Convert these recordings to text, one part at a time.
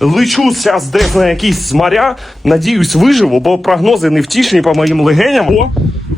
Лечу зараз десь на якісь моря, надіюсь, виживу, бо прогнози невтішні по моїм легеням. О,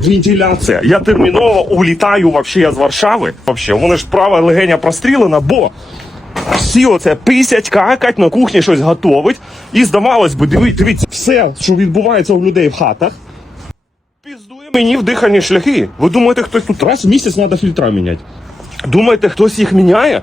вентиляція. Я терміново улітаю вообще з Варшави. Вообще, у ж права легеня прострілена, бо всі оце писять, какать, на кухні щось готовить. І здавалось би, диви, дивіться, все, що відбувається у людей в хатах, піздує мені в дихальні шляхи. Ви думаєте, хтось тут раз в місяць треба фільтра міняти? Думаєте, хтось їх міняє?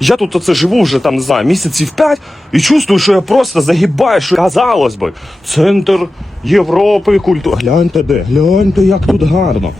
Я тут оце живу вже там, не знаю, місяців п'ять і чувствую, що я просто загибаю, що казалось би, центр Європи, культури. Гляньте де, гляньте, як тут гарно.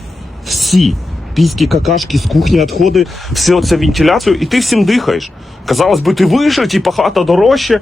Всі піські какашки з кухні відходи, все оце вентиляцію, і ти всім дихаєш. Казалось би, ти вижив, типа хата дорожче.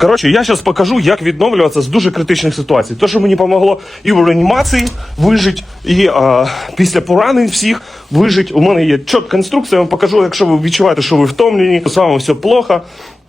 Коротше, я зараз покажу, як відновлюватися з дуже критичних ситуацій. Те, що мені допомогло і в реанімації вижити, і а, після поранень всіх вижити. У мене є чітка інструкція, я вам покажу, якщо ви відчуваєте, що ви втомлені, з вами все плохо.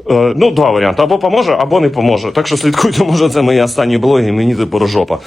Е, ну, два варіанти: або поможе, або не поможе. Так що слідкуйте, може, це мої останні блоги, і мені тепер жопа.